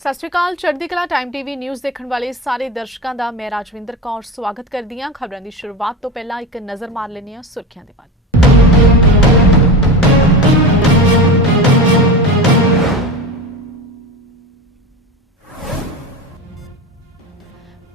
ਸਤਿ ਸ਼੍ਰੀ ਅਕਾਲ, ਚੜ੍ਹਦੀ ਕਲਾ ਟਾਈਮ ਟੀਵੀ ਨਿਊਜ਼ ਦੇਖਣ ਵਾਲੇ ਸਾਰੇ ਦਰਸ਼ਕਾਂ ਦਾ ਮੈਂ ਰਾਜਵਿੰਦਰ ਕੌਰ ਸਵਾਗਤ ਕਰਦੀ ਹਾਂ। ਖਬਰਾਂ ਦੀ ਸ਼ੁਰੂਆਤ ਤੋਂ ਪਹਿਲਾਂ ਇੱਕ ਨਜ਼ਰ ਮਾਰ ਲੈਂਦੇ ਹਾਂ ਸੁਰਖੀਆਂ ਦੇ ਵੱਲ।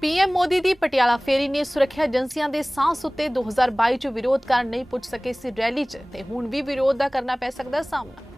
ਪੀਐਮ ਮੋਦੀ ਦੀ ਪਟਿਆਲਾ ਫੇਰੀ ਨੇ ਸੁਰੱਖਿਆ ਏਜੰਸੀਆਂ ਦੇ ਸਾਹਸ ਉੱਤੇ 2022 ਚ ਵਿਰੋਧ ਕਾਰਨ ਨਹੀਂ ਪੁੱਛ ਸਕੇ ਸੀ ਰੈਲੀ 'ਚ, ਤੇ ਹੁਣ ਵੀ ਵਿਰੋਧ ਦਾ ਕਰਨਾ ਪੈ ਸਕਦਾ ਸਾਹਮਣਾ।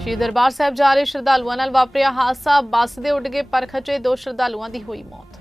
ਸ਼੍ਰੀ ਦਰਬਾਰ ਸਾਹਿਬ ਜਾ ਰਹੇ ਸ਼ਰਧਾਲੂਆਂ ਨਾਲ ਵਾਪਰਿਆ ਹਾਦਸਾ। ਬੱਸ ਦੇ ਉੱਡ ਕੇ ਪਰ ਖਚੇ ਦੋ ਸ਼ਰਧਾਲੂਆਂ ਦੀ ਹੋਈ ਮੌਤ।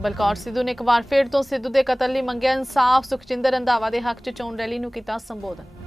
ਬਲਕੌਰ ਸਿੱਧੂ ਨੇ ਇੱਕ ਵਾਰ ਫੇਰ ਤੋਂ ਸਿੱਧੂ ਦੇ ਕਤਲ ਲਈ ਮੰਗਿਆ ਇਨਸਾਫ। ਸੁਖਜਿੰਦਰ ਰੰਧਾਵਾ ਦੇ ਹੱਕ 'ਚ ਚੋਣ ਰੈਲੀ ਨੂੰ ਕੀਤਾ ਸੰਬੋਧਨ।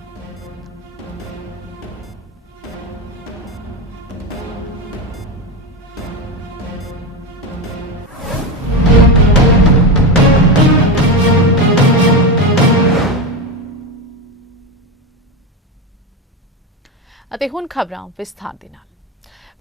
ਅਤੇ ਹੁਣ ਖਬਰਾਂ ਵਿਸਥਾਰ ਦੇ ਨਾਲ।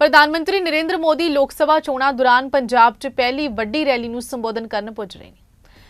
ਪ੍ਰਧਾਨ ਮੰਤਰੀ ਨਰਿੰਦਰ ਮੋਦੀ ਲੋਕ ਸਭਾ ਚੋਣਾਂ ਦੌਰਾਨ ਪੰਜਾਬ 'ਚ ਪਹਿਲੀ ਵੱਡੀ ਰੈਲੀ ਨੂੰ ਸੰਬੋਧਨ ਕਰਨ ਪੁੱਜ ਰਹੇ ਨੇ।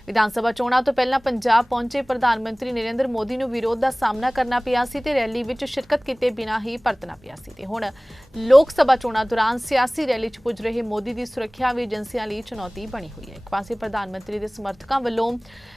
ਵਿਧਾਨ ਸਭਾ ਚੋਣਾਂ ਤੋਂ ਪਹਿਲਾਂ ਪੰਜਾਬ ਪਹੁੰਚੇ ਪ੍ਰਧਾਨ ਮੰਤਰੀ ਨਰਿੰਦਰ ਮੋਦੀ ਨੂੰ ਵਿਰੋਧ ਦਾ ਸਾਹਮਣਾ ਕਰਨਾ ਪਿਆ ਸੀ ਤੇ ਰੈਲੀ ਵਿੱਚ ਸ਼ਿਰਕਤ ਕੀਤੇ ਬਿਨਾਂ ਹੀ ਪਰਤਣਾ ਪਿਆ ਸੀ ਤੇ ਹੁਣ ਲੋਕ ਸਭਾ ਚੋਣਾਂ ਦੌਰਾਨ ਸਿਆਸੀ ਰੈਲੀ 'ਚ ਪੁੱਜ ਰਹੇ ਮੋਦੀ ਦੀ ਸੁਰੱਖਿਆ ਵੀ ਏਜੰਸੀਆਂ ਲਈ ਚੁਣੌਤੀ ਬਣੀ ਹੋਈ ਹੈ। ਇੱਕ ਪਾਸੇ ਪ੍ਰਧਾਨ ਮੰਤਰੀ ਦੇ ਸਮਰਥਕਾਂ ਵੱਲੋਂ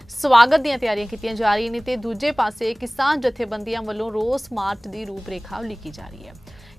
ਸਵਾਗਤ ਦੀਆਂ ਤਿਆਰੀਆਂ ਕੀਤੀਆਂ ਜਾ ਰਹੀਆਂ ਨੇ ਤੇ ਦੂਜੇ ਪਾਸੇ ਕਿਸਾਨ ਜਥੇਬੰਦੀਆਂ ਵੱਲੋਂ ਰੋਸ ਮਾਰਚ ਦੀ ਰੂਪਰੇਖਾ ਉਲੀਕੀ ਜਾ ਰਹੀ ਹੈ।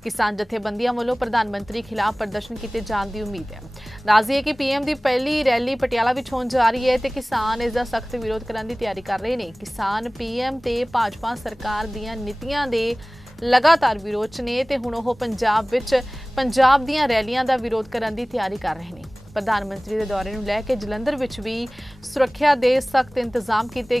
ਕਿਸਾਨ ਜਥੇਬੰਦੀਆਂ ਵੱਲੋਂ ਪ੍ਰਧਾਨ ਮੰਤਰੀ ਖਿਲਾਫ ਪ੍ਰਦਰਸ਼ਨ ਕੀਤੇ ਜਾਣ ਦੀ ਉਮੀਦ ਹੈ। ਰਾਜ਼ੀ ਹੈ ਕਿ ਪੀਐਮ ਦੀ ਪਹਿਲੀ ਰੈਲੀ ਪਟਿਆਲਾ ਵਿੱਚ ਹੋਣ ਜਾ ਰਹੀ ਹੈ ਤੇ ਕਿਸਾਨ ਇਸ ਦਾ ਸਖਤ ਵਿਰੋਧ ਕਰਨ ਦੀ ਤਿਆਰੀ ਕਰ ਰਹੇ ਨੇ। ਕਿਸਾਨ ਪੀਐਮ ਤੇ ਭਾਜਪਾ ਸਰਕਾਰ ਦੀਆਂ ਨੀਤੀਆਂ ਦੇ ਲਗਾਤਾਰ ਵਿਰੋਧ 'ਚ ਨੇ ਤੇ ਹੁਣ ਉਹ ਪੰਜਾਬ ਵਿੱਚ ਪੰਜਾਬ ਦੀਆਂ ਰੈਲੀਆਂ ਦਾ ਵਿਰੋਧ ਕਰਨ ਦੀ ਤਿਆਰੀ ਕਰ ਰਹੇ ਨੇ। ਪ੍ਰਧਾਨ ਮੰਤਰੀ ਦੇ ਦੌਰੇ ਨੂੰ ਲੈ ਕੇ ਜਲੰਧਰ ਵਿੱਚ ਵੀ ਸੁਰੱਖਿਆ ਦੇ ਸਖਤ ਇੰਤਜ਼ਾਮ ਕੀਤੇ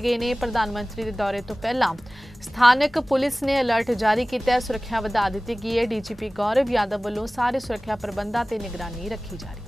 ਗਏ ਨੇ। ਪ੍ਰਧਾਨ ਮੰਤਰੀ ਦੇ ਦੌਰੇ ਤੋਂ ਪਹਿਲਾਂ ਸਥਾਨਕ ਪੁਲਿਸ ਨੇ ਅਲਰਟ ਜਾਰੀ ਕੀਤਾ ਹੈ। ਸੁਰੱਖਿਆ ਵਧਾ ਦਿੱਤੀ ਗਈ ਹੈ। ਡੀਜੀਪੀ ਗੌਰਵ ਯਾਦਵ ਵੱਲੋਂ ਸਾਰੇ ਸੁਰੱਖਿਆ ਪ੍ਰਬੰਧਾਂ ਤੇ ਨਿਗਰਾਨੀ ਰੱਖੀ ਜਾ ਰਹੀ ਹੈ।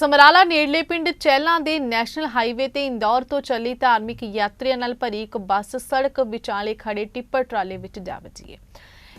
ਸਮਰਾਲਾ ਨੇੜਲੇ ਪਿੰਡ ਚਹਿਲਾਂ ਦੇ ਨੈਸ਼ਨਲ ਹਾਈਵੇ ਤੇ ਇੰਦੌਰ ਤੋਂ ਚੱਲੀ ਧਾਰਮਿਕ ਯਾਤਰੀਆਂ ਨਾਲ ਭਰੀ ਇੱਕ ਬੱਸ ਸੜਕ ਵਿਚਾਲੇ ਖੜੇ ਟਿੱਪਰ ਟਰਾਲੇ ਵਿੱਚ ਜਾ ਵੱਜੀ ਹੈ।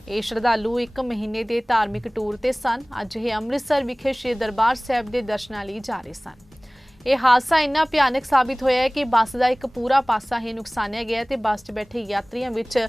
ਇਹ ਸ਼ਰਧਾਲੂ ਇੱਕ ਮਹੀਨੇ ਦੇ ਧਾਰਮਿਕ ਟੂਰ ਤੇ ਸਨ। ਅੱਜ ਇਹ ਅੰਮ੍ਰਿਤਸਰ ਵਿਖੇ ਸ਼੍ਰੀ ਦਰਬਾਰ ਸਾਹਿਬ ਦੇ ਦਰਸ਼ਨਾਂ ਲਈ ਜਾ ਰਹੇ ਸਨ। ਇਹ ਹਾਦਸਾ ਇੰਨਾ ਭਿਆਨਕ ਸਾਬਿਤ ਹੋਇਆ ਹੈ ਕਿ ਬੱਸ ਦਾ ਇੱਕ ਪੂਰਾ ਪਾਸਾ ਹੀ ਨੁਕਸਾਨਿਆ ਗਿਆ ਤੇ ਬੱਸ 'ਚ ਬੈਠੇ ਯਾਤਰੀਆਂ ਵਿੱਚ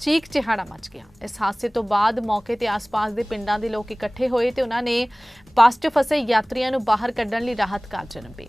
ਚੀਕ ਚਿਹਾੜਾ ਮਚ ਗਿਆ। ਇਸ ਹਾਦਸੇ ਤੋਂ ਬਾਅਦ ਮੌਕੇ ਤੇ ਆਸ-ਪਾਸ ਦੇ ਪਿੰਡਾਂ ਦੇ ਲੋਕ ਇਕੱਠੇ ਹੋਏ ਤੇ ਉਹਨਾਂ ਨੇ ਬੱਸ 'ਚ ਫਸੇ ਯਾਤਰੀਆਂ ਨੂੰ ਬਾਹਰ ਕੱਢਣ ਲਈ ਰਾਹਤ ਕਾਰਜ ਰੰਭੇ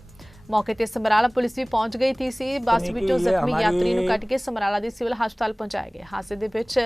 ਮੌਕੇ ਤੇ ਸਮਰਾਲਾ ਪੁਲਿਸ ਵੀ ਪਹੁੰਚ ਗਈ ਸੀ ਸੀ। ਬੱਸ ਵਿੱਚੋਂ ਜ਼ਖਮੀ ਯਾਤਰੀ ਨੂੰ ਕੱਢ ਕੇ ਸਮਰਾਲਾ ਦੇ ਸਿਵਲ ਹਸਪਤਾਲ ਪਹੁੰਚਾਇਆ ਗਿਆ। ਹਾਦਸੇ ਦੇ ਵਿੱਚ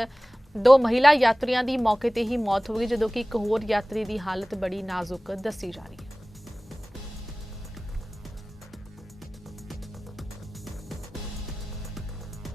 ਦੋ ਮਹਿਲਾ ਯਾਤਰੀਆਂ ਦੀ ਮੌਕੇ ਤੇ ਹੀ ਮੌਤ ਹੋ ਗਈ ਜਦੋਂ ਕਿ ਇੱਕ ਹੋਰ ਯਾਤਰੀ ਦੀ ਹਾਲਤ ਬੜੀ ਨਾਜ਼ੁਕ ਦੱਸੀ ਜਾ ਰਹੀ ਹੈ।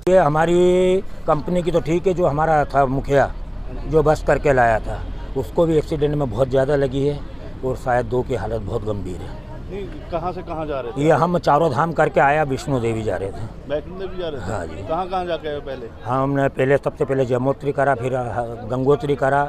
ये हमारी कंपनी की तो ठीक है जो हमारा था मुखिया जो बस करके लाया था उसको भी एक्सीडेंट में बहुत ज़्यादा लगी है और शायद दो की हालत बहुत गंभीर है। कहाँ से कहाँ जा रहे थे? ये हम चारों धाम करके आया विष्णु देवी जा रहे थे। वैष्णो देवी जा रहे थे? हाँ जी। कहाँ कहाँ जाके आए पहले? हमने पहले सबसे पहले जमोत्री करा फिर गंगोत्री करा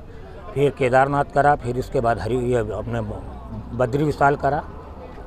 फिर केदारनाथ करा फिर इसके बाद हरि ये अपने बद्री विशाल करा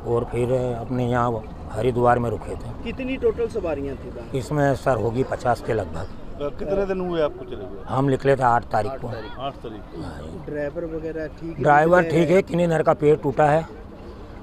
और फिर अपने यहाँ हरिद्वार में रुके थे कितनी टोटल सवारियां थी वहाँ? इसमें सर होगी पचास के लगभग अ, कितने दिन हुए आपको चले हुए हम निकले थे आठ तारीख को आठ तारीख को ड्राइवर वगैरह ठीक है? ड्राइवर ठीक है किन्हीं नर का पेड़ टूटा है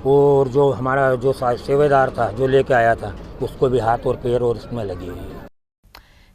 और जो हमारा जो सा- सेवेदार था जो लेके आया था उसको भी हाथ और पैर और इसमें लगी हुई है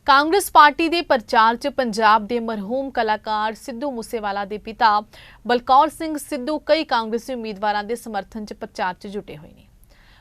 ਕਾਂਗਰਸ ਪਾਰਟੀ ਦੇ ਪ੍ਰਚਾਰ 'ਚ ਪੰਜਾਬ ਦੇ ਮਰਹੂਮ ਕਲਾਕਾਰ ਸਿੱਧੂ ਮੂਸੇਵਾਲਾ ਦੇ ਪਿਤਾ ਬਲਕੌਰ ਸਿੰਘ ਸਿੱਧੂ ਕਈ ਕਾਂਗਰਸੀ ਉਮੀਦਵਾਰਾਂ ਦੇ ਸਮਰਥਨ 'ਚ ਪ੍ਰਚਾਰ 'ਚ ਜੁਟੇ ਹੋਏ ਨੇ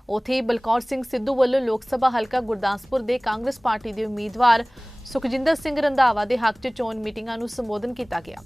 ਉਥੇ ਹੀ ਬਲਕੌਰ ਸਿੰਘ ਸਿੱਧੂ ਵੱਲੋਂ ਲੋਕ ਸਭਾ ਹਲਕਾ ਗੁਰਦਾਸਪੁਰ ਦੇ ਕਾਂਗਰਸ ਪਾਰਟੀ ਦੇ ਉਮੀਦਵਾਰ ਸੁਖਜਿੰਦਰ ਸਿੰਘ ਰੰਧਾਵਾ ਦੇ ਹੱਕ 'ਚ ਚੋਣ ਮੀਟਿੰਗਾਂ ਨੂੰ ਸੰਬੋਧਨ ਕੀਤਾ ਗਿਆ।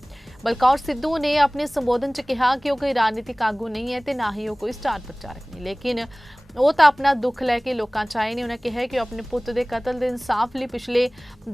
ਬਲਕੌਰ ਸਿੱਧੂ ਨੇ ਆਪਣੇ ਸੰਬੋਧਨ 'ਚ ਕਿਹਾ ਕਿ ਉਹ ਕੋਈ ਰਾਜਨੀਤਿਕ ਆਗੂ ਨਹੀਂ ਹੈ ਤੇ ਨਾ ਹੀ ਉਹ ਕੋਈ ਸਟਾਰ ਪ੍ਰਚਾਰਕ ਨਹੀਂ ਲੇਕਿਨ ਉਹ ਤਾਂ ਆਪਣਾ ਦੁੱਖ ਲੈ ਕੇ ਲੋਕਾਂ 'ਚ ਆਏ ਨੇ। ਉਹਨਾਂ ਕਿਹਾ ਕਿ ਉਹ ਆਪਣੇ ਪੁੱਤ ਦੇ ਕਤਲ ਦੇ ਇਨਸਾਫ ਲਈ ਪਿਛਲੇ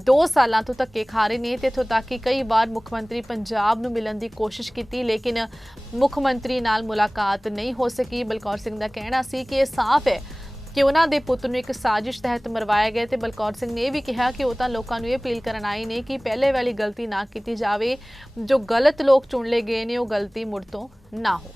2 ਸਾਲਾਂ ਤੋਂ ਧੱਕੇ ਖਾ ਰਹੇ ਨੇ ਤੇ ਇੱਥੋਂ ਤੱਕ ਕਿ ਕਈ ਵਾਰ ਮੁੱਖ ਮੰਤਰੀ ਪੰਜਾਬ ਨੂੰ ਮਿਲਣ ਦੀ ਕੋਸ਼ਿਸ਼ ਕੀਤੀ, ਲੇਕਿਨ ਮੁੱਖ ਮੰਤਰੀ ਨਾਲ ਮੁਲਾਕਾਤ ਨਹੀਂ ਹੋ ਸਕੀ। ਬਲਕੌਰ ਸਿੰਘ ਦਾ ਕਹਿਣਾ ਸੀ ਕਿ ਇਹ ਸਾਫ਼ ਹੈ ਕਿ ਉਹਨਾਂ ਦੇ ਪੁੱਤ ਨੂੰ ਇੱਕ ਸਾਜ਼ਿਸ਼ ਤਹਿਤ ਮਰਵਾਇਆ ਗਿਆ ਤੇ ਬਲਕੌਰ ਸਿੰਘ ਨੇ ਇਹ ਵੀ ਕਿਹਾ ਕਿ ਉਹ ਤਾਂ ਲੋਕਾਂ ਨੂੰ ਇਹ ਅਪੀਲ ਕਰਨ ਆਏ ਨੇ ਕਿ ਪਹਿਲੇ ਵਾਲੀ ਗਲਤੀ ਨਾ ਕੀਤੀ ਜਾਵੇ। ਜੋ ਗਲਤ ਲੋਕ ਚੁਣ ਲਏ ਗਏ ਨੇ, ਉਹ ਗਲਤੀ ਮੁੜ ਤੋਂ ਨਾ ਹੋ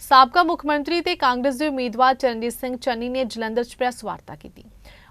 ਸਾਬਕਾ ਮੁੱਖ ਮੰਤਰੀ ਤੇ ਕਾਂਗਰਸ ਦੇ ਉਮੀਦਵਾਰ ਚਰਨਜੀਤ ਸਿੰਘ ਚੰਨੀ ਨੇ ਜਲੰਧਰ 'ਚ ਪ੍ਰੈਸ ਵਾਰਤਾ ਕੀਤੀ।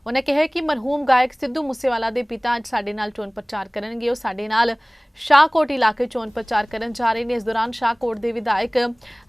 ਉਹਨਾਂ ਕਿਹਾ ਕਿ ਮਰਹੂਮ ਗਾਇਕ ਸਿੱਧੂ ਮੂਸੇਵਾਲਾ ਦੇ ਪਿਤਾ ਅੱਜ ਸਾਡੇ ਨਾਲ ਚੋਣ ਪ੍ਰਚਾਰ ਕਰਨਗੇ। ਉਹ ਸਾਡੇ ਨਾਲ ਸ਼ਾਹਕੋਟ ਇਲਾਕੇ ਚੋਣ ਪ੍ਰਚਾਰ ਕਰਨ ਜਾ ਰਹੇ ਨੇ। ਇਸ ਦੌਰਾਨ ਸ਼ਾਹਕੋਟ ਦੇ ਵਿਧਾਇਕ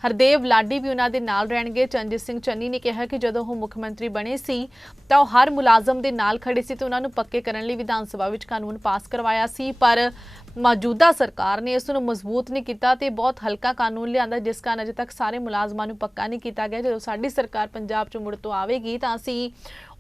ਹਰਦੇਵ ਲਾਡੀ ਵੀ ਉਹਨਾਂ ਦੇ ਨਾਲ ਰਹਿਣਗੇ। ਚਰਨਜੀਤ ਸਿੰਘ ਚੰਨੀ ਨੇ ਕਿਹਾ ਕਿ ਜਦੋਂ ਉਹ ਮੁੱਖ ਮੰਤਰੀ ਬਣੇ ਸੀ, ਤਾਂ ਉਹ ਹਰ ਮੁਲਾਜ਼ਮ ਦੇ ਨਾਲ ਖੜੇ ਸੀ ਤੇ ਉਹਨਾਂ ਨੂੰ ਪੱਕੇ ਕਰਨ ਲਈ ਵਿਧਾਨ ਸਭਾ ਵਿੱਚ ਕਾਨੂੰਨ ਪਾਸ ਕਰਵਾਇਆ ਸੀ। ਪਰ ਮੌਜੂਦਾ ਸਰਕਾਰ ਨੇ ਇਸ ਨੂੰ ਮਜ਼ਬੂਤ ਨਹੀਂ ਕੀਤਾ ਤੇ ਬਹੁਤ ਹਲਕਾ ਕਾਨੂੰਨ ਲਿਆਂਦਾ, ਜਿਸ ਕਾਰਨ ਅਜੇ ਤੱਕ ਸਾਰੇ ਮੁਲਾਜ਼ਮਾਂ ਨੂੰ ਪੱਕਾ ਨਹੀਂ ਕੀਤਾ ਗਿਆ। ਜਦੋਂ ਸਾਡੀ ਸਰਕਾਰ ਪੰਜਾਬ 'ਚ ਮੁੜ ਤੋਂ ਆਵੇਗੀ ਤਾਂ ਅਸੀਂ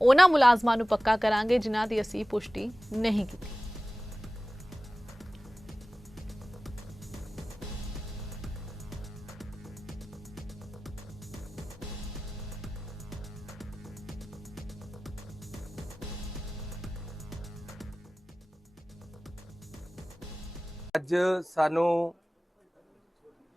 ਉਹਨਾਂ ਮੁਲਾਜ਼ਮਾਂ ਨੂੰ ਪੱਕਾ ਕਰਾਂਗੇ, ਜਿਨ੍ਹਾਂ ਦੀ ਅਸੀਂ ਪੁਸ਼ਟੀ ਨਹੀਂ ਕੀਤੀ। ਅੱਜ ਸਾਨੂੰ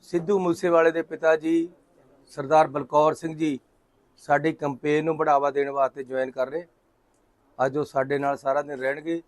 ਸਿੱਧੂ ਮੂਸੇਵਾਲੇ ਦੇ ਪਿਤਾ ਜੀ ਸਰਦਾਰ ਬਲਕੌਰ ਸਿੰਘ ਜੀ ਸਾਡੀ ਕੰਪੇਨ ਨੂੰ ਬੜਾਵਾ ਦੇਣ ਵਾਸਤੇ ਜੁਆਇਨ ਕਰ ਰਹੇ। ਅੱਜ ਉਹ ਸਾਡੇ ਨਾਲ ਸਾਰਾ ਦਿਨ ਰਹਿਣਗੇ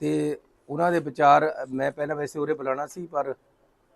ਤੇ ਉਹਨਾਂ ਦੇ ਵਿਚਾਰ ਮੈਂ ਪਹਿਲਾਂ ਵੈਸੇ ਉਰੇ ਬੁਲਾਣਾ ਸੀ, ਪਰ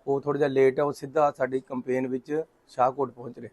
ਉਹ ਥੋੜਾ ਜਿਹਾ ਲੇਟ ਆ, ਉਹ ਸਿੱਧਾ ਸਾਡੀ ਕੰਪੇਨ ਵਿੱਚ ਸ਼ਾਹਕੋਟ ਪਹੁੰਚ ਰਹੇ।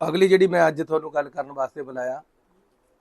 ਅਗਲੀ ਜਿਹੜੀ ਮੈਂ ਅੱਜ ਤੁਹਾਨੂੰ ਗੱਲ ਕਰਨ ਵਾਸਤੇ ਬੁਲਾਇਆ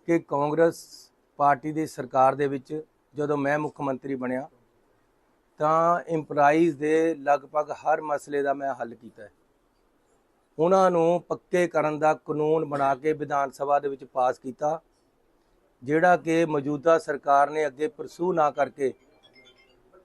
ਕਿ ਕਾਂਗਰਸ ਪਾਰਟੀ ਦੀ ਸਰਕਾਰ ਦੇ ਵਿੱਚ ਜਦੋਂ ਮੈਂ ਮੁੱਖ ਮੰਤਰੀ ਬਣਿਆ ਤਾਂ ਇੰਪਲਾਈਜ਼ ਦੇ ਲਗਭਗ ਹਰ ਮਸਲੇ ਦਾ ਮੈਂ ਹੱਲ ਕੀਤਾ ਹੈ। ਉਹਨਾਂ ਨੂੰ ਪੱਕੇ ਕਰਨ ਦਾ ਕਾਨੂੰਨ ਬਣਾ ਕੇ ਵਿਧਾਨ ਸਭਾ ਦੇ ਵਿੱਚ ਪਾਸ ਕੀਤਾ, ਜਿਹੜਾ ਕਿ ਮੌਜੂਦਾ ਸਰਕਾਰ ਨੇ ਅੱਗੇ ਪਰਸੂ ਨਾ ਕਰਕੇ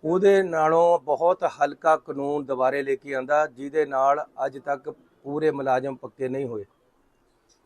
ਉਹਦੇ ਨਾਲੋਂ ਬਹੁਤ ਹਲਕਾ ਕਾਨੂੰਨ ਦੁਬਾਰੇ ਲੈ ਕੇ ਆਂਦਾ, ਜਿਹਦੇ ਨਾਲ ਅੱਜ ਤੱਕ ਪੂਰੇ ਮੁਲਾਜ਼ਮ ਪੱਕੇ ਨਹੀਂ ਹੋਏ।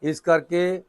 ਇਸ ਕਰਕੇ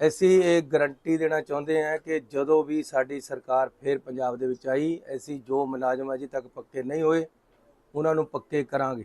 ਅਸੀਂ ਇਹ ਗਰੰਟੀ ਦੇਣਾ ਚਾਹੁੰਦੇ ਹਾਂ ਕਿ ਜਦੋਂ ਵੀ ਸਾਡੀ ਸਰਕਾਰ ਫਿਰ ਪੰਜਾਬ ਦੇ ਵਿੱਚ ਆਈ, ਅਸੀਂ ਜੋ ਮੁਲਾਜ਼ਮ ਅਜੇ ਤੱਕ ਪੱਕੇ ਨਹੀਂ ਹੋਏ, ਉਹਨਾਂ ਨੂੰ ਪੱਕੇ ਕਰਾਂਗੇ।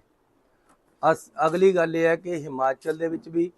ਅਸ, ਅਗਲੀ ਗੱਲ ਇਹ ਹੈ ਕਿ ਹਿਮਾਚਲ ਦੇ ਵਿੱਚ ਵੀ,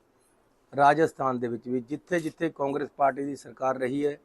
ਰਾਜਸਥਾਨ ਦੇ ਵਿੱਚ ਵੀ ਜਿੱਥੇ ਜਿੱਥੇ ਕਾਂਗਰਸ ਪਾਰਟੀ ਦੀ ਸਰਕਾਰ ਰਹੀ ਹੈ,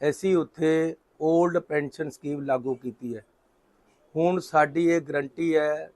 ਅਸੀਂ ਉੱਥੇ 올ਡ ਪੈਨਸ਼ਨ ਸਕੀਮ ਲਾਗੂ ਕੀਤੀ ਹੈ। ਹੁਣ ਸਾਡੀ ਇਹ ਗਰੰਟੀ ਹੈ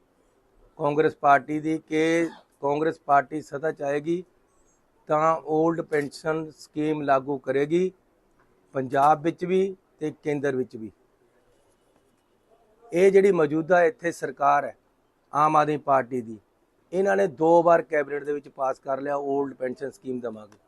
ਕਾਂਗਰਸ ਪਾਰਟੀ ਦੀ ਕਿ ਕਾਂਗਰਸ ਪਾਰਟੀ ਸਦਾ ਚਾਹੇਗੀ ਤਾਂ 올ਡ ਪੈਨਸ਼ਨ ਸਕੀਮ ਲਾਗੂ ਕਰੇਗੀ ਪੰਜਾਬ ਵਿੱਚ ਵੀ ਤੇ ਕੇਂਦਰ ਵਿੱਚ ਵੀ। ਇਹ ਜਿਹੜੀ ਮੌਜੂਦਾ ਇੱਥੇ ਸਰਕਾਰ ਹੈ, ਆਮ ਆਦਮੀ ਪਾਰਟੀ ਦੀ, ਇਹਨਾਂ ਨੇ ਦੋ ਵਾਰ ਕੈਬਨਿਟ ਦੇ ਵਿੱਚ ਪਾਸ ਕਰ ਲਿਆ 올ਡ ਪੈਨਸ਼ਨ ਸਕੀਮ ਦਵਾਂਗੇ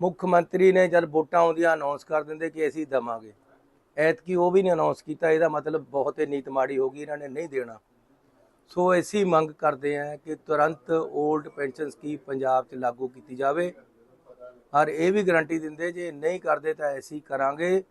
ਮੁੱਖ ਮੰਤਰੀ ਨੇ ਜਦ ਵੋਟਾਂ ਆਉਂਦੀਆਂ ਅਨਾਉਂਸ ਕਰ ਦਿੰਦੇ ਕਿ ਅਸੀਂ ਦਵਾਂਗੇ। ਐਤਕੀ ਉਹ ਵੀ ਨਹੀਂ ਅਨਾਉਂਸ ਕੀਤਾ, ਇਹਦਾ ਮਤਲਬ ਬਹੁਤ ਹੀ ਨੀਤ ਮਾੜੀ ਹੋ ਗਈ, ਇਹਨਾਂ ਨੇ ਨਹੀਂ ਦੇਣਾ। ਸੋ ਅਸੀਂ ਮੰਗ ਕਰਦੇ ਹਾਂ ਕਿ ਤੁਰੰਤ 올ਡ ਪੈਨਸ਼ਨ ਸਕੀਮ ਪੰਜਾਬ 'ਚ ਲਾਗੂ ਕੀਤੀ ਜਾਵੇ। ਔਰ ਇਹ ਵੀ ਗਾਰੰਟੀ ਦਿੰਦੇ, ਜੇ ਨਹੀਂ ਕਰਦੇ ਤਾਂ ਅਸੀਂ ਕਰਾਂਗੇ।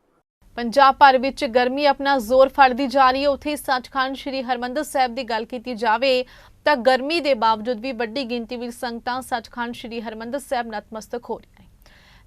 ਪੰਜਾਬ ਭਰ ਵਿੱਚ ਗਰਮੀ ਆਪਣਾ ਜ਼ੋਰ ਫੜਦੀ ਜਾ ਰਹੀ ਹੈ। ਉੱਥੇ ਹੀ ਸੱਚਖੰਡ ਸ੍ਰੀ ਹਰਮੰਦਰ ਸਾਹਿਬ ਦੀ ਗੱਲ ਕੀਤੀ ਜਾਵੇ ਤਾਂ ਗਰਮੀ ਦੇ ਬਾਵਜੂਦ ਵੀ ਵੱਡੀ ਗਿਣਤੀ ਵਿੱਚ ਸੰਗਤਾਂ ਸੱਚਖੰਡ ਸ੍ਰੀ ਹਰਮੰਦਰ ਸਾਹਿਬ ਨਤਮਸਤਕ ਹੋ ਰਹੀਆਂ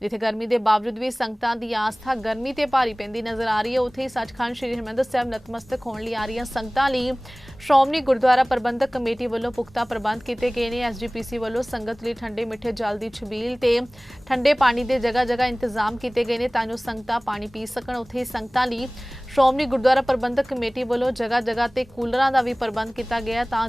ਜਿੱਥੇ ਗਰਮੀ ਦੇ ਬਾਵਜੂਦ ਵੀ ਸੰਗਤਾਂ ਦੀ ਆਸਥਾ ਗਰਮੀ ਤੇ ਭਾਰੀ ਪੈਂਦੀ ਨਜ਼ਰ ਆ ਰਹੀ ਹੈ, ਉੱਥੇ ਹੀ ਸੱਚਖੰਡ ਸ੍ਰੀ ਹਰਮੰਦਰ ਸਾਹਿਬ ਨਤਮਸਤਕ ਹੋਣ ਲਈ ਆ ਰਹੀਆਂ ਸੰਗਤਾਂ ਲਈ ਸ਼੍ਰੋਮਣੀ ਗੁਰਦੁਆਰਾ ਪ੍ਰਬੰਧਕ ਕਮੇਟੀ ਵੱਲੋਂ ਪੁਖਤਾ ਪ੍ਰਬੰਧ ਕੀਤੇ ਗਏ ਨੇ। ਐਸਜੀਪੀਸੀ ਵੱਲੋਂ ਸੰਗਤ ਲਈ ਠੰਡੇ ਮਿੱਠੇ ਜਲ ਦੀ ਛਬੀਲ ਤੇ ਠੰਡੇ ਪਾਣੀ ਦੇ ਜਗ੍ਹਾ ਜਗ੍ਹਾ ਇੰਤਜ਼ਾਮ ਕੀਤੇ ਗਏ ਨੇ ਤਾਂ ਜੋ ਸੰਗਤਾਂ ਪਾਣੀ ਪੀ ਸਕਣ। ਉੱਥੇ ਹੀ ਸੰਗਤਾਂ ਲਈ ਸ਼੍ਰੋਮਣੀ ਗੁਰਦੁਆਰਾ ਪ੍ਰਬੰਧਕ ਕਮੇਟੀ ਵੱਲੋਂ ਜਗ੍ਹਾ ਜਗ੍ਹਾ ਤੇ ਕੂਲਰਾਂ ਦਾ ਵੀ ਪ੍ਰਬੰਧ ਕੀਤਾ ਗਿਆ ਤਾਂ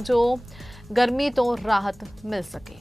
ਜੋ ਗਰਮੀ ਤੋਂ ਰਾਹਤ ਮਿਲ ਸਕੇ।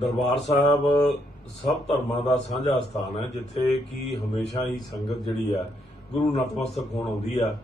ਦਰਬਾਰ ਸਾਹਿਬ ਸਭ ਧਰਮਾਂ ਦਾ ਸਾਂਝਾ ਸਥਾਨ ਹੈ, ਜਿੱਥੇ ਕਿ ਹਮੇਸ਼ਾ ਹੀ ਸੰਗਤ ਜਿਹੜੀ ਆ, ਗੁਰੂ ਨਤਮਸਤਕ ਹੋਣ ਆਉਂਦੀ ਆ।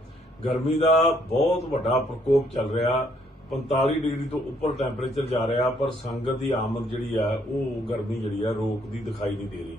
ਗਰਮੀ ਦਾ ਬਹੁਤ ਵੱਡਾ ਪ੍ਰਕੋਪ ਚੱਲ ਰਿਹਾ 45 ਡਿਗਰੀ ਤੋਂ ਉੱਪਰ ਟੈਂਪਰੇਚਰ ਜਾ ਰਿਹਾ, ਪਰ ਸੰਗਤ ਦੀ ਆਮਦ ਜਿਹੜੀ ਆ, ਉਹ ਗਰਮੀ ਜਿਹੜੀ ਆ ਰੋਕਦੀ ਦਿਖਾਈ ਨਹੀਂ ਦੇ ਰਹੀ।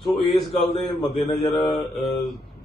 ਸੋ ਇਸ ਗੱਲ ਦੇ ਮੱਦੇਨਜ਼ਰ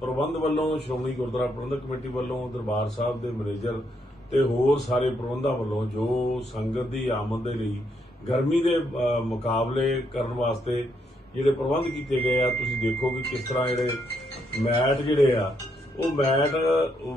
ਪ੍ਰਬੰਧ ਵੱਲੋਂ, ਸ਼੍ਰੋਮਣੀ ਗੁਰਦੁਆਰਾ ਪ੍ਰਬੰਧਕ ਕਮੇਟੀ ਵੱਲੋਂ, ਦਰਬਾਰ ਸਾਹਿਬ ਦੇ ਮੈਨੇਜਰ ਤੇ ਹੋਰ ਸਾਰੇ ਪ੍ਰਬੰਧਾਂ ਵੱਲੋਂ ਜੋ ਸੰਗਤ ਦੀ ਆਮਦ ਦੇ ਲਈ ਗਰਮੀ ਦੇ ਮੁਕਾਬਲੇ ਕਰਨ ਵਾਸਤੇ ਜਿਹੜੇ ਪ੍ਰਬੰਧ ਕੀਤੇ ਗਏ ਆ, ਤੁਸੀਂ ਦੇਖੋ ਕਿ ਕਿਸ ਤਰ੍ਹਾਂ ਜਿਹੜੇ ਮੈਟ ਜਿਹੜੇ ਆ, ਉਹ ਮੈਟ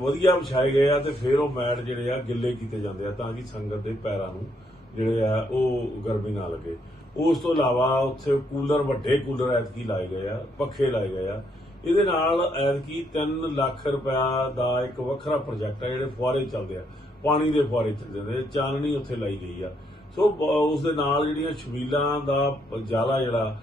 ਵਧੀਆ ਵਿਛਾਏ ਗਏ ਆ ਤੇ ਫਿਰ ਉਹ ਮੈਟ ਜਿਹੜੇ ਆ ਗਿੱਲੇ ਕੀਤੇ ਜਾਂਦੇ ਆ ਤਾਂ ਕਿ ਸੰਗਤ ਦੇ ਪੈਰਾਂ ਨੂੰ ਜਿਹੜੇ ਆ ਉਹ ਗਰਮੀ ਨਾ ਲੱਗੇ। ਉਸ ਤੋਂ ਇਲਾਵਾ ਉੱਥੇ ਕੂਲਰ, ਵੱਡੇ ਕੂਲਰ ਐਤਕੀ ਲਾਏ ਗਏ ਆ, ਪੱਖੇ ਲਾਏ ਗਏ ਆ। ਇਹਦੇ ਨਾਲ ਐਤਕੀ 3 ਲੱਖ ਰੁਪਇਆ ਦਾ ਇੱਕ ਵੱਖਰਾ ਪ੍ਰੋਜੈਕਟ ਆ, ਜਿਹੜੇ ਫੁਆਰੇ ਚੱਲਦੇ ਆ, ਪਾਣੀ ਦੇ ਫੁਆਰੇ ਚੱਲਦੇ ਨੇ ਚਾਨਣੀ ਉੱਥੇ ਲਾਈ ਗਈ ਆ। ਸੋ ਬ- ਉਸ ਦੇ ਨਾਲ ਜਿਹੜੀਆਂ ਛਬੀਲਾਂ ਦਾ ਜਾਲਾ ਜਿਹੜਾ,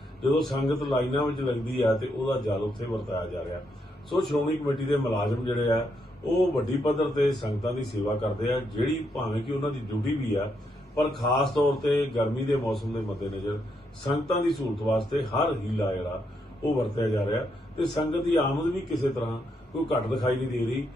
ਜਦੋਂ ਸੰਗਤ ਲਾਈਨਾਂ ਵਿੱਚ ਲੱਗਦੀ ਆ ਤੇ ਉਹਦਾ ਜਲ ਉੱਥੇ ਵਰਤਾਇਆ ਜਾ ਰਿਹਾ। ਸੋ ਸ਼੍ਰੋਮਣੀ ਕਮੇਟੀ ਦੇ ਮੁਲਾਜ਼ਮ ਜਿਹੜੇ ਆ, ਉਹ ਵੱਡੀ ਪੱਧਰ ਤੇ ਸੰਗਤਾਂ ਦੀ ਸੇਵਾ ਕਰਦੇ ਆ, ਜਿਹੜੀ ਭਾਵੇਂ ਕਿ ਉਹਨਾਂ ਦੀ ਡਿਊਟੀ ਵੀ ਆ, ਪਰ ਖਾਸ ਤੌਰ ਤੇ ਗਰਮੀ ਦੇ ਮੌਸਮ ਦੇ ਮੱਦੇਨਜ਼ਰ ਸੰਗਤਾਂ ਦੀ ਸਹੂਲਤ ਵਾਸਤੇ ਹਰ ਹੀਲਾ ਜਿਹੜਾ, ਉਹ ਵਰਤਿਆ ਜਾ ਰਿਹਾ। ਤੇ ਸੰਗਤ ਦੀ ਆਮਦ ਵੀ ਕਿਸੇ ਤਰ੍ਹਾਂ ਕੋਈ ਘੱਟ ਦਿਖਾਈ ਨਹੀਂ ਦੇ ਰਹੀ।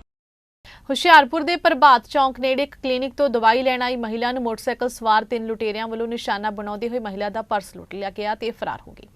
ਹੁਸ਼ਿਆਰਪੁਰ ਦੇ ਪ੍ਰਭਾਤ ਚੌਂਕ ਨੇੜੇ ਇੱਕ ਕਲੀਨਿਕ ਤੋਂ ਦਵਾਈ ਲੈਣ ਆਈ ਮਹਿਲਾ ਨੂੰ ਮੋਟਰਸਾਈਕਲ ਸਵਾਰ ਤਿੰਨ ਲੁਟੇਰਿਆਂ ਵੱਲੋਂ ਨਿਸ਼ਾਨਾ ਬਣਾਉਂਦੇ ਹੋਏ ਮਹਿਲਾ ਦਾ ਪਰਸ ਲੁੱਟ ਲਿਆ ਗਿਆ ਤੇ ਫਰਾਰ ਹੋ ਗਈ।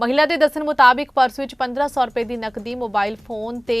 ਮਹਿਲਾ ਦੇ ਦੱਸਣ ਮੁਤਾਬਿਕ ਪਰਸ ਵਿੱਚ 1500 ਰੁਪਏ ਦੀ ਨਕਦੀ, ਮੋਬਾਈਲ ਫੋਨ ਤੇ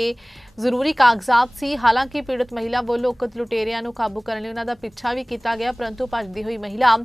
ਜ਼ਰੂਰੀ ਕਾਗਜ਼ਾਤ ਸੀ। ਹਾਲਾਂਕਿ ਪੀੜਤ ਮਹਿਲਾ ਵੱਲੋਂ ਉਕਤ ਲੁਟੇਰਿਆਂ ਨੂੰ ਕਾਬੂ ਕਰਨ ਲਈ ਉਹਨਾਂ ਦਾ ਪਿੱਛਾ ਵੀ ਕੀਤਾ ਗਿਆ, ਪਰੰਤੂ ਭੱਜਦੀ ਹੋਈ ਮਹਿਲਾ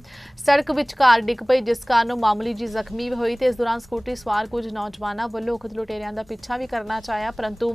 ਸੜਕ ਵਿਚਕਾਰ ਡਿੱਗ ਪਈ, ਜਿਸ ਕਾਰਨ ਉਹ ਮਾਮੂਲੀ ਜੀ ਜ਼ਖਮੀ ਵੀ ਹੋਈ ਤੇ ਇਸ ਦੌਰਾਨ ਸਕੂਟਰੀ ਸਵਾਰ ਕੁਝ ਨੌਜਵਾਨਾਂ ਵੱਲੋਂ ਉਕਤ ਲੁਟੇਰਿਆਂ ਦਾ ਪਿੱਛਾ ਵੀ ਕਰਨਾ ਚਾਹਿਆ। ਪਰੰਤੂ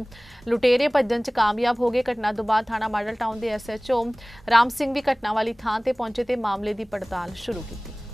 ਲੁਟੇਰੇ ਭੱਜਣ 'ਚ ਕਾਮਯਾਬ ਹੋ ਗਏ। ਘਟਨਾ ਤੋਂ ਬਾਅਦ ਥਾਣਾ ਮਾਡਲ ਟਾਊਨ ਦੇ ਐਸਐਚਓ ਰਾਮ ਸਿੰਘ ਵੀ ਘਟਨਾ ਵਾਲੀ ਥਾਂ ਤੇ ਪਹੁੰਚੇ ਤੇ ਮਾਮਲੇ ਦੀ ਪੜਤਾਲ ਸ਼ੁਰੂ ਕੀਤੀ।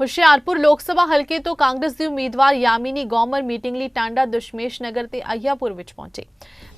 ਹੁਸ਼ਿਆਰਪੁਰ ਲੋਕ ਸਭਾ ਹਲਕੇ ਤੋਂ ਕਾਂਗਰਸ ਦੀ ਉਮੀਦਵਾਰ ਯਾਮਿਨੀ ਗੌਮਰ ਮੀਟਿੰਗ ਲਈ ਟਾਂਡਾ ਦਸ਼ਮੇਸ਼ ਨਗਰ ਤੇ ਅਯਾਪੁਰ ਵਿੱਚ ਪਹੁੰਚੇ,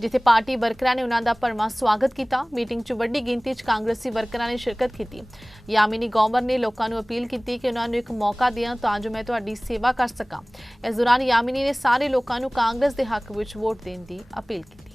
ਜਿੱਥੇ ਪਾਰਟੀ ਵਰਕਰਾਂ ਨੇ ਉਹਨਾਂ ਦਾ ਭਰਵਾਂ ਸਵਾਗਤ ਕੀਤਾ। ਮੀਟਿੰਗ 'ਚ ਵੱਡੀ ਗਿਣਤੀ 'ਚ ਕਾਂਗਰਸੀ ਵਰਕਰਾਂ ਨੇ ਸ਼ਿਰਕਤ ਕੀਤੀ। ਯਾਮਿਨੀ ਗੌਮਰ ਨੇ ਲੋਕਾਂ ਨੂੰ ਅਪੀਲ ਕੀਤੀ ਕਿ ਉਹਨਾਂ ਨੂੰ ਇੱਕ ਮੌਕਾ ਦਿਆਂ ਤਾਂ ਜੋ ਮੈਂ ਤੁਹਾਡੀ ਸੇਵਾ ਕਰ ਸਕਾਂ। ਇਸ ਦੌਰਾਨ ਯਾਮਿਨੀ ਨੇ ਸਾਰੇ ਲੋਕਾਂ ਨੂੰ ਕਾਂਗਰਸ ਦੇ ਹੱਕ ਵਿੱਚ ਵੋਟ ਦੇਣ ਦੀ ਅਪੀਲ ਕੀਤੀ।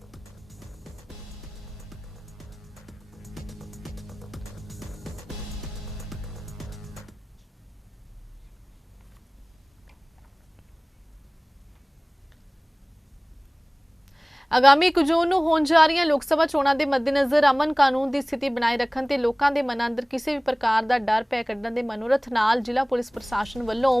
ਆਗਾਮੀ 1 ਜੂਨ ਨੂੰ ਹੋਣ ਜਾ ਰਹੀਆਂ ਲੋਕ ਸਭਾ ਚੋਣਾਂ ਦੇ ਮੱਦੇਨਜ਼ਰ ਅਮਨ ਕਾਨੂੰਨ ਦੀ ਸਥਿਤੀ ਬਣਾਏ ਰੱਖਣ ਤੇ ਲੋਕਾਂ ਦੇ ਮਨਾਂ ਅੰਦਰ ਕਿਸੇ ਵੀ ਪ੍ਰਕਾਰ ਦਾ ਡਰ ਪੈ ਕੱਢਣ ਦੇ ਮਨੋਰਥ ਨਾਲ ਜ਼ਿਲ੍ਹਾ ਪੁਲਿਸ ਪ੍ਰਸ਼ਾਸਨ ਵੱਲੋਂ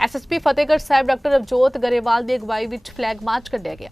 ਐਸਐਸਪੀ ਫਤਿਹਗੜ੍ਹ ਸਾਹਿਬ ਡਾਕਟਰ ਅਵਜੋਤ ਗਰੇਵਾਲ ਦੀ ਅਗਵਾਈ ਵਿੱਚ ਫਲੈਗ ਮਾਰਚ ਕੱਢਿਆ ਗਿਆ।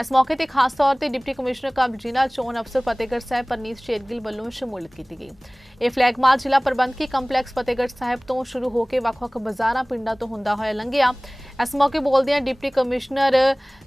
ਇਸ ਮੌਕੇ ਤੇ ਖਾਸ ਤੌਰ ਤੇ ਡਿਪਟੀ ਕਮਿਸ਼ਨਰ ਕਬ ਜ਼ਿਲ੍ਹਾ ਚੋਣ ਅਫਸਰ ਫਤਿਹਗੜ੍ਹ ਸਾਹਿਬ ਪਰਨੀਤ ਸ਼ੇਰਗਿੱਲ ਵੱਲੋਂ ਸ਼ਮੂਲੀਅਤ ਕੀਤੀ ਗਈ। ਇਹ ਫਲੈਗ ਮਾਰਚ ਜ਼ਿਲ੍ਹਾ ਪ੍ਰਬੰਧਕੀ ਕੰਪਲੈਕਸ ਫਤਿਹਗੜ੍ਹ ਸਾਹਿਬ ਤੋਂ ਸ਼ੁਰੂ ਹੋ ਕੇ ਵੱਖ-ਵੱਖ ਬਾਜ਼ਾਰਾਂ ਪਿੰਡਾਂ ਤੋਂ ਹੁੰਦਾ ਹੋਇਆ ਲੰਘਿਆ। ਇਸ ਮੌਕੇ ਬੋਲਦਿਆਂ ਡਿਪਟੀ ਕਮਿਸ਼ਨਰ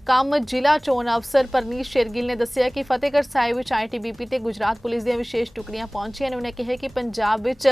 ਕਮ ਜ਼ਿਲ੍ਹਾ ਚੋਣ ਅਫਸਰ ਪਰਨੀਤ ਸ਼ੇਰਗਿੱਲ ਨੇ ਦੱਸਿਆ ਕਿ ਫਤਿਹਗੜ੍ਹ ਸਾਹਿਬ ਵਿੱਚ ਆਈਟੀਬੀਪੀ ਤੇ ਗੁਜਰਾਤ ਪੁਲਿਸ ਦੀਆਂ ਵਿਸ਼ੇਸ਼ ਟੁਕੜੀਆਂ ਪਹੁੰਚੀਆਂ ਨੇ। ਉਹਨੇ ਕਿਹਾ ਕਿ ਪੰਜਾਬ ਵਿੱਚ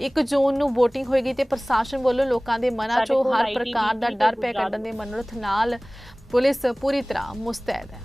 1 ਜੂਨ ਨੂੰ VOTING ਹੋਏਗੀ ਤੇ ਪ੍ਰਸ਼ਾਸਨ ਵੱਲੋਂ ਲੋਕਾਂ ਦੇ ਮਨਾਂ 'ਚੋਂ ਹਰ ਪ੍ਰਕਾਰ ਦਾ ਡਰ ਪੈ ਕੱਢਣ ਦੇ ਮਨੋਰਥ ਨਾਲ ਪੁਲਿਸ ਪੂਰੀ ਤਰ੍ਹਾਂ ਮੁਸਤੈਦ ਹੈ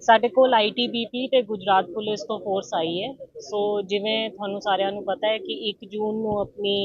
ਸਾਡੇ ਕੋਲ ਆਈਟੀਬੀਪੀ ਤੇ ਗੁਜਰਾਤ ਪੁਲਿਸ ਤੋਂ ਫੋਰਸ ਆਈ ਹੈ। ਸੋ ਜਿਵੇਂ ਤੁਹਾਨੂੰ ਸਾਰਿਆਂ ਨੂੰ ਪਤਾ ਹੈ ਕਿ 1 ਜੂਨ ਨੂੰ ਆਪਣੀ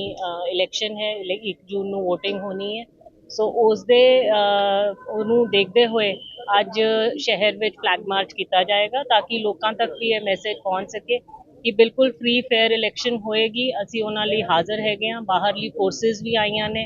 ਇਲੈਕਸ਼ਨ ਹੈ 1 ਜੂਨ ਨੂੰ VOTING ਹੋਣੀ ਹੈ। ਸੋ ਉਸ ਦੇ ਉਹਨੂੰ ਦੇਖਦੇ ਹੋਏ ਅੱਜ ਸ਼ਹਿਰ ਵਿੱਚ ਫਲੈਗ ਮਾਰਚ ਕੀਤਾ ਜਾਏਗਾ ਤਾਂ ਕਿ ਲੋਕਾਂ ਤੱਕ ਵੀ ਇਹ ਮੈਸੇਜ ਪਹੁੰਚ ਸਕੇ। ਕਿ ਬਿਲਕੁਲ ਫ੍ਰੀ ਫੇਅਰ ਇਲੈਕਸ਼ਨ ਹੋਏਗੀ। ਅਸੀਂ ਉਹਨਾਂ ਲਈ ਹਾਜ਼ਰ ਹੈਗੇ ਹਾਂ। ਬਾਹਰਲੀ ਫੋਰਸਿਸ ਵੀ ਆਈਆਂ ਨੇ।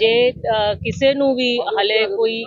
ਜੇ ਕਿਸੇ ਨੂੰ ਵੀ ਹਲੇ ਕੋਈ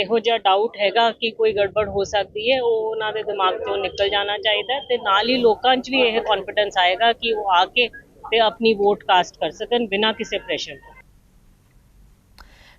ਇਹੋ ਜਿਹਾ ਡਾਊਟ ਹੈਗਾ ਕਿ ਕੋਈ ਗੜਬੜ ਹੋ ਸਕਦੀ ਹੈ, ਉਹ ਉਹਨਾਂ ਦੇ ਦਿਮਾਗ ਤੋਂ ਨਿਕਲ ਜਾਣਾ ਚਾਹੀਦਾ ਤੇ ਨਾਲ ਹੀ ਲੋਕਾਂ 'ਚ ਵੀ ਇਹ ਕੌਨਫੀਡੈਂਸ ਆਏਗਾ ਕਿ ਉਹ ਆ ਕੇ ਤੇ ਆਪਣੀ ਵੋਟ ਕਾਸਟ ਕਰ ਸਕਣ ਬਿਨਾਂ ਕਿਸੇ ਪ੍ਰੈਸ਼ਰ ਤੋਂ।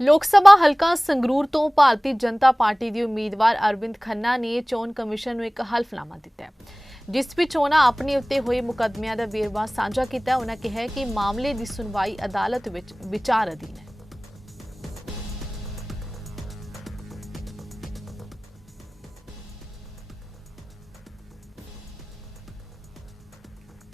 ਲੋਕ ਸਭਾ ਹਲਕਾ ਸੰਗਰੂਰ ਤੋਂ ਭਾਰਤੀ ਜਨਤਾ ਪਾਰਟੀ ਦੀ ਉਮੀਦਵਾਰ ਅਰਵਿੰਦ ਖੰਨਾ ਨੇ ਚੋਣ ਕਮਿਸ਼ਨ ਨੂੰ ਇੱਕ ਹਲਫਨਾਮਾ ਦਿੱਤਾ ਹੈ। ਜਿਸ ਵਿੱਚ ਉਹਨਾਂ ਆਪਣੇ ਉੱਤੇ ਹੋਏ ਮੁਕੱਦਮਿਆਂ ਦਾ ਵੇਰਵਾ ਸਾਂਝਾ ਕੀਤਾ ਉਹਨਾਂ ਕਿਹਾ ਕਿ ਮਾਮਲੇ ਦੀ ਸੁਣਵਾਈ ਅਦਾਲਤ ਵਿੱਚ ਵਿਚਾਰ ਅਧੀਨ ਹੈ।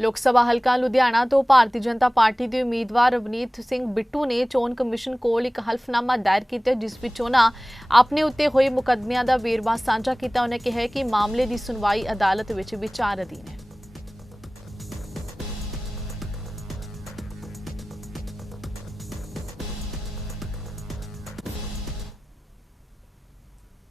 ਲੋਕ ਸਭਾ ਹਲਕਾ ਲੁਧਿਆਣਾ ਤੋਂ ਭਾਰਤੀ ਜਨਤਾ ਪਾਰਟੀ ਦੇ ਉਮੀਦਵਾਰ ਰਵਨੀਤ ਸਿੰਘ ਬਿੱਟੂ ਨੇ ਚੋਣ ਕਮਿਸ਼ਨ ਕੋਲ ਇੱਕ ਹਲਫਨਾਮਾ ਦਾਇਰ ਕੀਤਾ, ਜਿਸ ਵਿੱਚ ਉਹਨਾਂ ਆਪਣੇ ਉੱਤੇ ਹੋਏ ਮੁਕੱਦਮਿਆਂ ਦਾ ਵੇਰਵਾ ਸਾਂਝਾ ਕੀਤਾ। ਉਹਨੇ ਕਿਹਾ ਕਿ ਮਾਮਲੇ ਦੀ ਸੁਣਵਾਈ ਅਦਾਲਤ ਵਿੱਚ ਵਿਚਾਰ ਅਧੀਨ ਹੈ।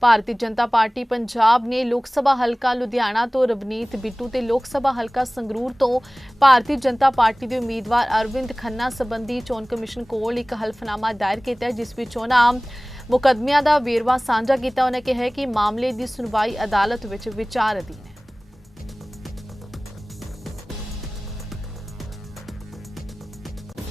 ਭਾਰਤੀ ਜਨਤਾ ਪਾਰਟੀ ਪੰਜਾਬ ਨੇ ਲੋਕ ਸਭਾ ਹਲਕਾ ਲੁਧਿਆਣਾ ਤੋਂ ਰਵਨੀਤ ਬਿੱਟੂ ਤੇ ਲੋਕ ਸਭਾ ਹਲਕਾ ਸੰਗਰੂਰ ਤੋਂ ਭਾਰਤੀ ਜਨਤਾ ਪਾਰਟੀ ਦੇ ਉਮੀਦਵਾਰ ਅਰਵਿੰਦ ਖੰਨਾ ਸੰਬੰਧੀ ਚੋਣ ਕਮਿਸ਼ਨ ਕੋਲ ਇੱਕ ਹਲਫਨਾਮਾ ਦਾਇਰ ਕੀਤਾ ਜਿਸ ਵਿੱਚ ਉਹਨਾਂ ਮੁਕੱਦਮਿਆਂ ਦਾ ਵੇਰਵਾ ਸਾਂਝਾ ਕੀਤਾ। ਉਹਨੇ ਕਿਹਾ ਕਿ ਮਾਮਲੇ ਦੀ ਸੁਣਵਾਈ ਅਦਾਲਤ ਵਿੱਚ ਵਿਚਾਰ ਅਧੀਨ ਹੈ।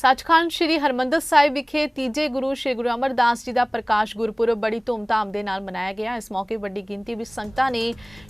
ਸੱਚਖੰਡ ਸ੍ਰੀ ਹਰਮੰਦਰ ਸਾਹਿਬ ਵਿਖੇ ਤੀਜੇ ਗੁਰੂ ਸ੍ਰੀ ਗੁਰੂ ਅਮਰਦਾਸ ਜੀ ਦਾ ਪ੍ਰਕਾਸ਼ ਗੁਰਪੁਰਬ ਬੜੀ ਧੂਮਧਾਮ ਦੇ ਨਾਲ ਮਨਾਇਆ ਗਿਆ। ਇਸ ਮੌਕੇ ਵੱਡੀ ਗਿਣਤੀ ਵਿੱਚ ਸੰਗਤਾਂ ਨੇ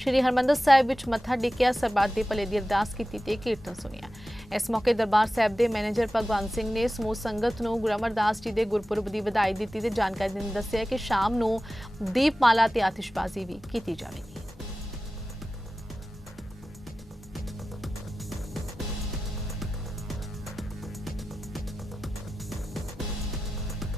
ਸ੍ਰੀ ਹਰਮੰਦਰ ਸਾਹਿਬ ਵਿੱਚ ਮੱਥਾ ਟੇਕਿਆ। ਸਰਬੱਤ ਦੇ ਭਲੇ ਦੀ ਅਰਦਾਸ ਕੀਤੀ ਤੇ ਕੀਰਤਨ ਸੁਣਿਆ। ਇਸ ਮੌਕੇ ਦਰਬਾਰ ਸਾਹਿਬ ਦੇ ਮੈਨੇਜਰ ਭਗਵੰਤ ਸਿੰਘ ਨੇ ਸਮੂਹ ਸੰਗਤ ਨੂੰ ਗੁਰੂ ਅਮਰਦਾਸ ਜੀ ਦੇ ਗੁਰਪੁਰਬ ਦੀ ਵਧਾਈ ਦਿੱਤੀ ਤੇ ਜਾਣਕਾਰੀ ਦਿੰਦੇ ਦੱਸਿਆ ਕਿ ਸ਼ਾਮ ਨੂੰ ਦੀਪਮਾਲਾ ਤੇ ਆਤਿਸ਼ਬਾਜ਼ੀ ਵੀ ਕੀਤੀ ਜਾਵੇਗੀ।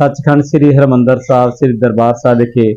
ਸੱਚਖੰਡ ਸ੍ਰੀ ਹਰਮੰਦਰ ਸਾਹਿਬ, ਸ੍ਰੀ ਦਰਬਾਰ ਸਾਹਿਬ ਵਿਖੇ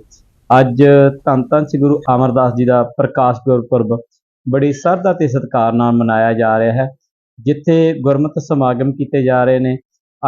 ਅੱਜ ਧੰਨ ਧੰਨ ਸ੍ਰੀ ਗੁਰੂ ਅਮਰਦਾਸ ਜੀ ਦਾ ਪ੍ਰਕਾਸ਼ ਗੁਰਪੁਰਬ ਬੜੀ ਸ਼ਰਧਾ ਤੇ ਸਤਿਕਾਰ ਨਾਲ ਮਨਾਇਆ ਜਾ ਰਿਹਾ ਹੈ, ਜਿੱਥੇ ਗੁਰਮਤਿ ਸਮਾਗਮ ਕੀਤੇ ਜਾ ਰਹੇ ਨੇ।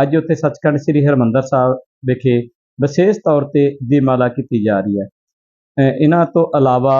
ਅੱਜ ਉੱਥੇ ਸੱਚਖੰਡ ਸ੍ਰੀ ਹਰਮੰਦਰ ਸਾਹਿਬ ਵਿਖੇ ਵਿਸ਼ੇਸ਼ ਤੌਰ ਤੇ ਦੀਪਮਾਲਾ ਕੀਤੀ ਜਾ ਰਹੀ ਹੈ। ਇਹਨਾਂ ਤੋਂ ਇਲਾਵਾ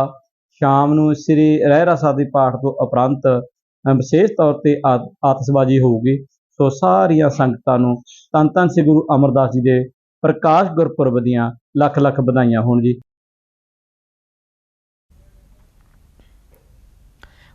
ਸ਼ਾਮ ਨੂੰ ਸ੍ਰੀ ਰਹਿਰਾ ਸਾਹਿਬ ਦੇ ਪਾਠ ਤੋਂ ਉਪਰੰਤ ਵਿਸ਼ੇਸ਼ ਤੌਰ ਤੇ ਆ- ਆਤਿਸ਼ਬਾਜ਼ੀ ਹੋਊਗੀ। ਸੋ ਸਾਰੀਆਂ ਸੰਗਤਾਂ ਨੂੰ ਧੰਨ ਧੰਨ ਸ੍ਰੀ ਗੁਰੂ ਅਮਰਦਾਸ ਜੀ ਦੇ ਪ੍ਰਕਾਸ਼ ਗੁਰਪੁਰਬ ਦੀਆਂ ਲੱਖ ਲੱਖ ਵਧਾਈਆਂ ਹੋਣ ਜੀ।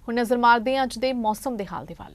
ਹੁਣ ਨਜ਼ਰ ਮਾਰਦੇ ਹਾਂ ਅੱਜ ਦੇ ਮੌਸਮ ਦੇ ਹਾਲ ਦੇ ਵੱਲ।